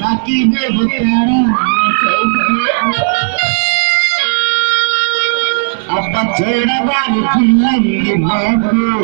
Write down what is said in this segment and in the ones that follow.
Aqui, bebo, cara. A pateira vale que lindo, mano.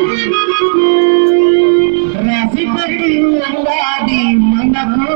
Razi mandado.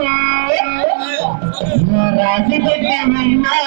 Razi Pati mandado.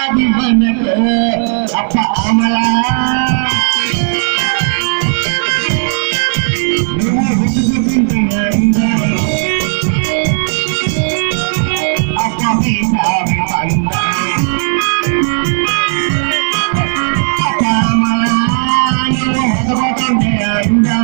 Find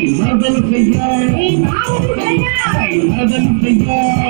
I'm not gonna figure it out. i